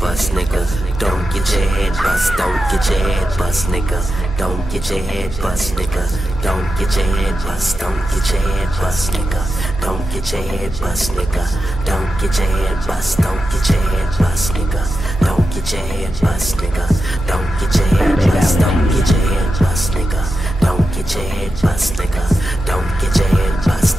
bust, nigga. Don't get your head bust, don't get your head bust, nigga. Don't get your head bust, nigga. Don't get your head bust, don't get your head bust, nigga. Don't get your head bust, nigga. Don't get your head bust, don't get your head bust, nigga. Don't get your head bust, nigga. Don't get your head bust, don't get your head bust, nigga. Don't get your head bust, nigga. Don't get your head bust,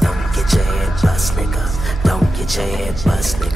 don't get your head bust, nigga. Don't get your head bust, nigga.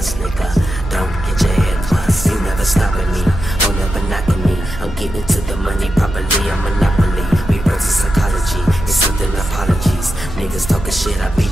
Bust, nigga. Don't get your head bust. You never stopping me, or never knocking me. I'm getting to the money properly, I'm monopoly. Reverse psychology, it's something apologies. Niggas talking shit, I beat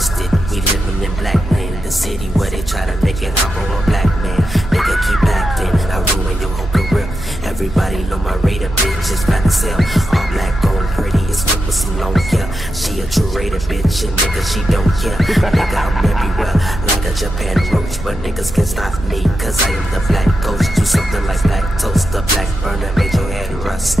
Everybody know my radar, bitch, is about to sell. All black, gold, pretty, it's with some long hair. She a true raider, bitch, and nigga, she don't care. Nigga, I'm everywhere, like a Japan roach. But niggas can stop me, cause I am the black ghost. Do something like black toast, the black burner made your head rust.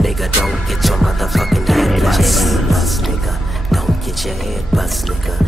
Nigga, don't get your motherfucking head bust. nigga. Don't get your head bust, nigga.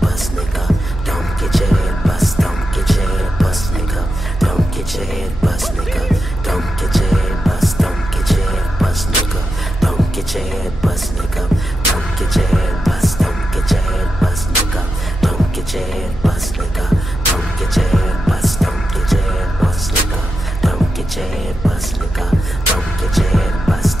Bust, nigga. Don't get your head bust. Don't get your head bust, nigga. Don't get your head bust, nigga. Don't get your head bust. Don't get your head bust, nigga. Don't get your head bust, nigga. Don't get your head bust. Don't get your head bust, nigga. Don't get your head bust, nigga. Don't get your head bust. Don't get your head bust, nigga. Don't get your head bust, nigga. Don't get your head bust.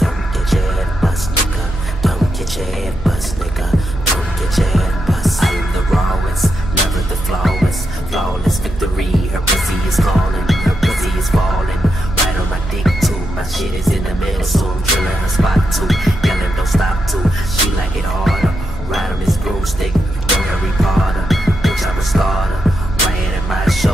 Don't get your head bust, nigga. Don't get your head bust, nigga.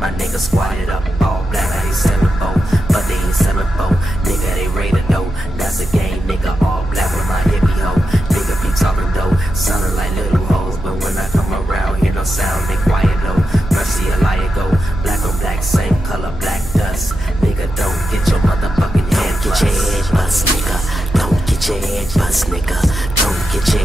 My nigga squatted up. All black, I ain't seven bow. But they ain't seven bow. Nigga, they rated though. That's a game, nigga. All black with my hippie hoe. Nigga be talking though. Sounding like little hoes. But when I come around, hear no sound. They quiet though. Mercy a liar go. Black on black, same color, black dust. Nigga, don't get your motherfucking head Get your head bust, nigga. Don't get your head bust, nigga. Don't get your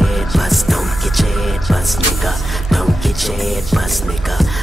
head bust. Don't get your head bust, nigga. Don't get your head bust, nigga.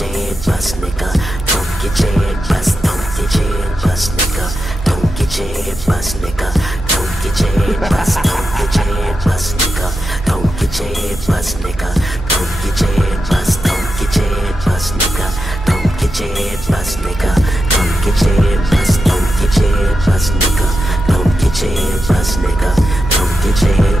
Get bust, nigga. Don't get your head bust. Don't get your head bust, nigga. Don't get your head bust, nigga. Don't get your head bust. Don't get your head bust, nigga. Don't get your head bust, nigga. Don't get your head bust. Don't get your head bust, nigga. Don't get your head bust, nigga. Don't get your head bust. Don't get your head bust, nigga. Don't get your head bust, nigga. Don't get your head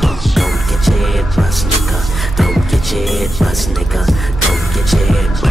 bust. Don't get your head bust, nigga. Don't get your head bust, nigga.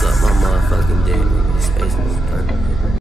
suck my motherfucking dick. Space was perfect.